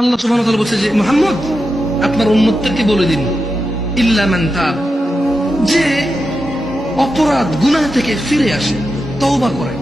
আল্লাহ ওয়া বলছে যে, মুহাম্মদ, আপনার উম্মতদেরকে বলে দিন। ইল্লা মান তাব। যে অপরাধ, গুনাহ থেকে ফিরে আসে, তওবা করে।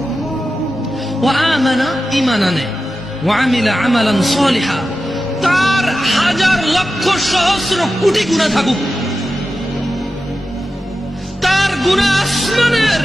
আমালান সালিহা। তার হাজার লক্ষ সহস্র কোটি থাকুক। তার আসমানের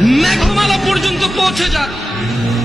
মেঘমালা পর্যন্ত পৌঁছে যাক।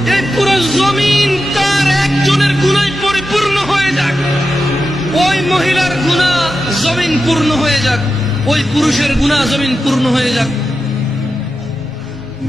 এই পুরো জমিন তার একজনের গুনায় পরিপূর্ণ হয়ে যাক, ওই মহিলার গুনাহ জমিন পূর্ণ হয়ে যাক, ওই পুরুষের গুনাহ জমিন পূর্ণ হয়ে যাক।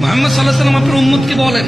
মোহাম্মদ সাল্লাহ সাল্লাম আপনার উম্মতকে বলেন,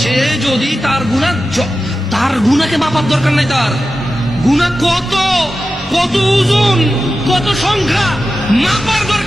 সে যদি তার গুণা তার গুণাকে মাপার দরকার নাই তার। গুণা কত কত ওজন, কত সংখ্যা মাপার দরকার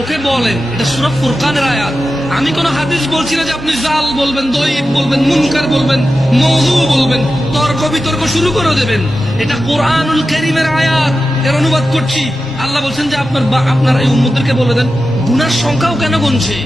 ওকে বলেন এটা সুরফ ফুরকানের আয়াত। আমি কোন হাদিস বলছি না যে আপনি জাল বলবেন দইব বলবেন, মুনকার বলবেন, মৌজু বলবেন, তর্ক বিতর্ক শুরু করে দেবেন। এটা কোরআনুল করিমের আয়াত, এর অনুবাদ করছি। আল্লাহ বলছেন যে আপনার আপনার এই উম্মদেরকে বলে দেন, গুনার সংখ্যাও কেন গুনছে?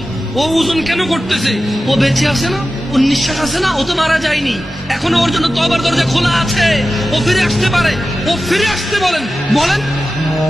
ও ওজন কেন করতেছে? ও বেঁচে আছে না? ও নিঃশ্বাস আছে না? ও তো মারা যায়নি। এখনও ওর জন্য তবার দরজা খোলা আছে। ও ফিরে আসতে পারে। ও ফিরে আসতে বলেন। বলেন,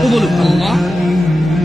ও বলুক, আল্লাহ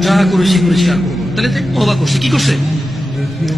যা করেছি করেছি আর করব তাহলে তবা করছে কি করছে?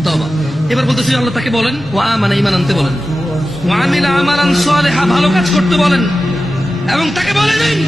তবা এবার বলতেছি, আল্লাহ তাকে বলেন ও মানে ইমান আনতে বলেন। ও আমিলা আমালান সালেহা, ভালো কাজ করতে বলেন। এবং তাকে বলে দিন,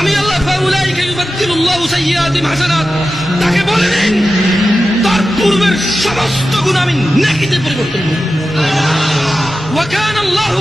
আমি আল্লাহ ফাউলাইকা ইউবাদদিলুল্লাহু সাইয়্যাতিহিম হাসানাত, তাকে বলে দিন, তার পূর্বের সমস্ত গুণ আমি নেকিতে পরিবর্তন করব। ওয়া কানা আল্লাহু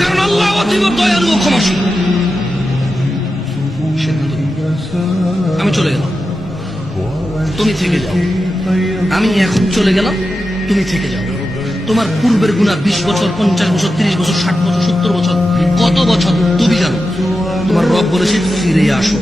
কারণ আল্লাহ অতীব দয়ালু ও ক্ষমাশীল। আমি চলে গেলাম। তুমি থেকে যাও। আমি এখন চলে গেলাম, তুমি থেকে যাও। তোমার পূর্বের গুণা বিশ বছর, পঞ্চাশ বছর, তিরিশ বছর, ষাট বছর, সত্তর বছর, কত বছর, তুমি জানো। তোমার রব বলেছে, ফিরে আসো।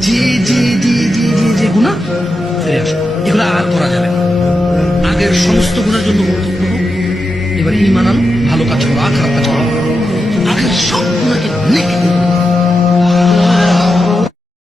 যে যে যে যে যে যে গুণা, ফিরে আসো। এগুলো আর করা যাবে না। আগের সমস্ত গুণার জন্য এবার ইমান আনো, ভালো কাজ করো খারাপ কাজ করো।